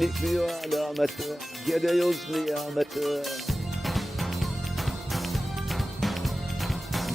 bir alameti Gidiyoruz niyameti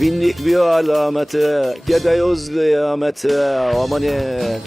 Binlik bir alameti Gidiyoruz niyameti Amanin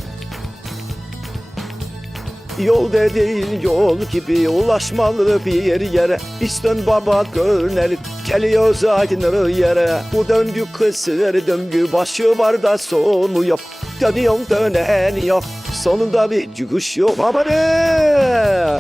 Yol dediğin yol gibi ulaşmalı bir yer yere. İstön baba görünelim geliyoruz aynı yere. Bu döngü kısır döngü başı var da sonu yok. Dönüyorum dönen yok. Sonunda bir çıkış yok. Baba ne?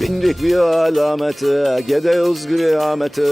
Bindik bir alameti gidiyoruz kıyameti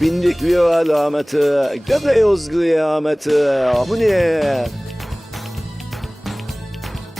Bindik bir alameti Gidiyoruz kıyameti Bu ne?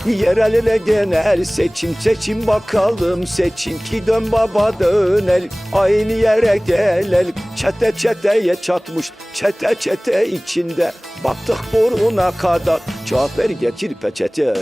Yerel ile genel seçim seçim bakalım seçim ki dön baba dönelim Aynı yere gelelim çete çeteye çatmış çete çete içinde Battık burnuna kadar cevap getir peçete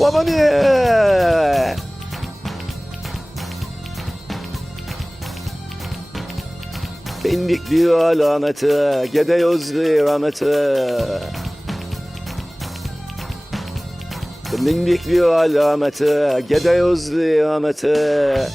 Baba ne? Bindik bir alamete, gidiyoruz kıyamete. Bindik bir alamete, gidiyoruz kıyamete.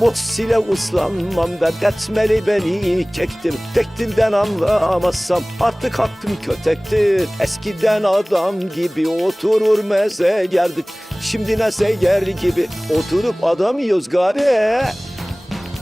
Mutsile uslanmam da detmeli beni çektim Tektilden anlamazsam artık hakkım kötektir Eskiden adam gibi oturur meze yerdik Şimdi ne yer gibi oturup adam yiyoruz gari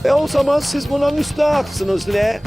E o zaman siz buna müstahaksınız ne?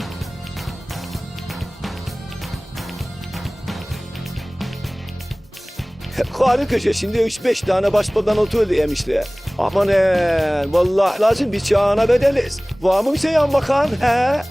Karı köşesinde 3-5 tane başbakan oturdu yemişler. Aman he, vallahi lazım bir çağına bedeliz. Var mı bize yan bakan he?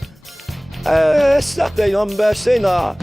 Esnaf Bey yan versene.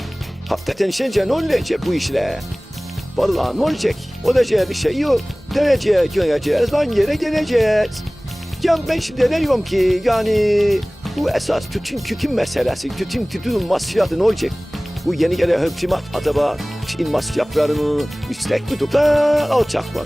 Hakikaten sence ne olacak bu işle? Vallahi ne olacak? Olacağı bir şey yok. Döneceğiz, döneceğiz, lan yere geleceğiz. Ya ben şimdi ne diyorum ki yani bu esas tütün tütün meselesi, tütün tütün masrafı ne olacak? Bu yeni gelen hükümet acaba Çin masraflarını yüksek mi tutar, alçak mı?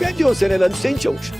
Ben diyorum seneler Hüseyin Çavuş.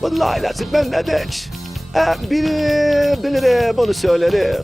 Vallahi lazım ben ne deş? Ha, biri bilirim bunu söylerim.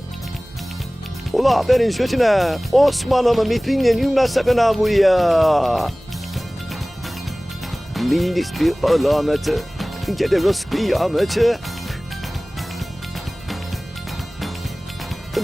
Ula benim sözüne Osmanlı'nın mitingden yürümezse bu ya. Millis bir alameti, gidiyoruz kıyameti.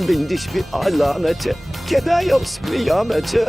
Bindiş bir alameti, gidiyoruz kıyameti.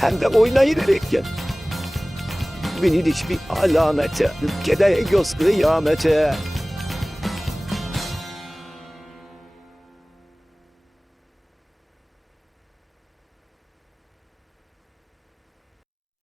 Hem de oynayıverirken. Bindiş bir alameti, gidiyoruz kıyameti.